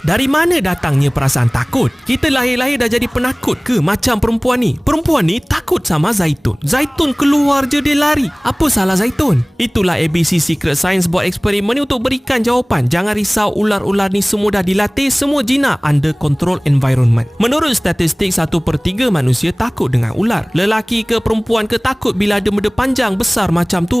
Dari mana datangnya perasaan takut? Kita lahir-lahir dah jadi penakut ke macam perempuan ni? Perempuan ni takut sama Zaitun. Zaitun keluar je dia lari. Apa salah Zaitun? Itulah ABC Secret Science buat eksperimen ni untuk berikan jawapan. Jangan risau ular-ular ni semua dah dilatih, semua jinak under control environment. Menurut statistik 1 per 3 manusia takut dengan ular. Lelaki ke perempuan ke takut bila ada benda panjang besar macam tu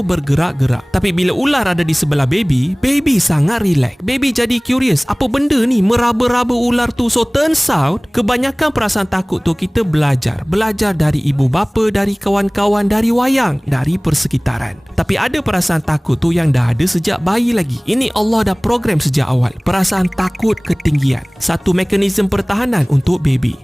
bergerak-gerak. Tapi bila ular ada di sebelah baby, baby sangat relax. Baby jadi curious, apa benda ni meraba-raba ular tu? So turns out, kebanyakan perasaan takut tu kita belajar. Belajar dari ibu bapa, dari kawan-kawan, dari wayang, dari persekitaran. Tapi ada perasaan takut tu yang dah ada sejak bayi lagi. Ini Allah dah program sejak awal. Perasaan takut ketinggian. Satu mekanisme pertahanan untuk baby.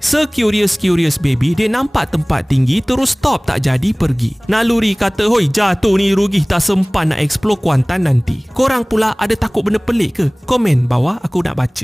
Se-curious-curious baby, dia nampak tempat tinggi terus stop tak jadi pergi. Naluri kata, hoi jatuh ni rugi tak sempat nak explore Kuantan nanti. Korang pula ada takut benda pelik ke? Komen bawah aku nak baca.